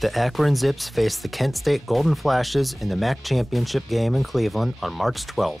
The Akron Zips faced the Kent State Golden Flashes in the MAC championship game in Cleveland on March 12th.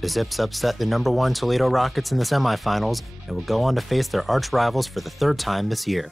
The Zips upset the number one Toledo Rockets in the semifinals and will go on to face their arch rivals for the third time this year.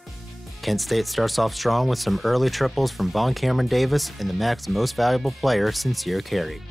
Kent State starts off strong with some early triples from VonCameron Davis and the MAC's most valuable player, Sincere Carry.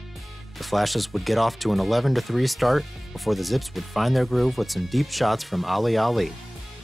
The Flashes would get off to an 11 3 start before the Zips would find their groove with some deep shots from Ali Ali.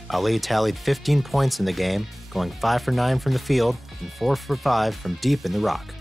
Ali tallied 15 points in the game, going 5 for 9 from the field and 4 for 5 from deep in the rock.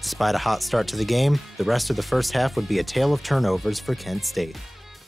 Despite a hot start to the game, the rest of the first half would be a tale of turnovers for Kent State.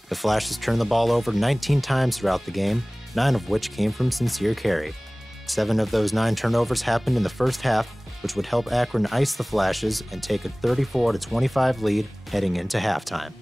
The Flashes turned the ball over 19 times throughout the game, nine of which came from Sincere Carry. Seven of those nine turnovers happened in the first half, which would help Akron ice the Flashes and take a 34 25 lead heading into halftime.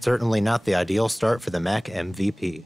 Certainly not the ideal start for the MAC MVP.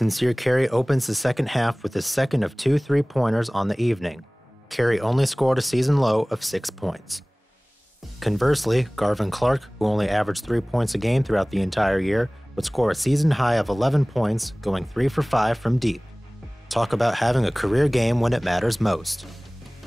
Sincere Carry opens the second half with his second of two three pointers on the evening. Carry only scored a season low of six points. Conversely, Garvin Clark, who only averaged three points a game throughout the entire year, would score a season high of 11 points, going 3 for 5 from deep. Talk about having a career game when it matters most.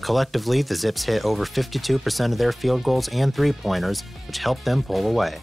Collectively, the Zips hit over 52% of their field goals and three pointers, which helped them pull away.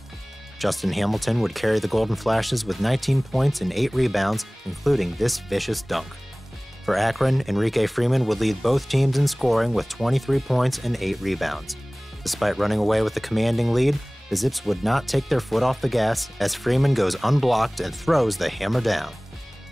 Justyn Hamilton would carry the Golden Flashes with 19 points and 8 rebounds, including this vicious dunk. For Akron, Enrique Freeman would lead both teams in scoring with 23 points and 8 rebounds. Despite running away with the commanding lead, the Zips would not take their foot off the gas as Freeman goes unblocked and throws the hammer down.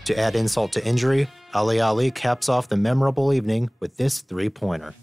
To add insult to injury, Ali Ali caps off the memorable evening with this three pointer.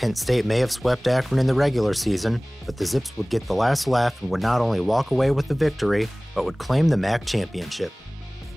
Kent State may have swept Akron in the regular season, but the Zips would get the last laugh and would not only walk away with the victory, but would claim the MAC championship.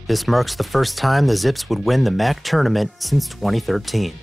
This marks the first time the Zips would win the MAC tournament since 2013.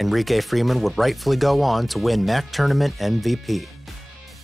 Enrique Freeman would rightfully go on to win MAC tournament MVP.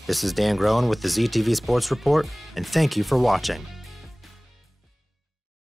This is Dan Groen with the ZTV Sports Report, and thank you for watching.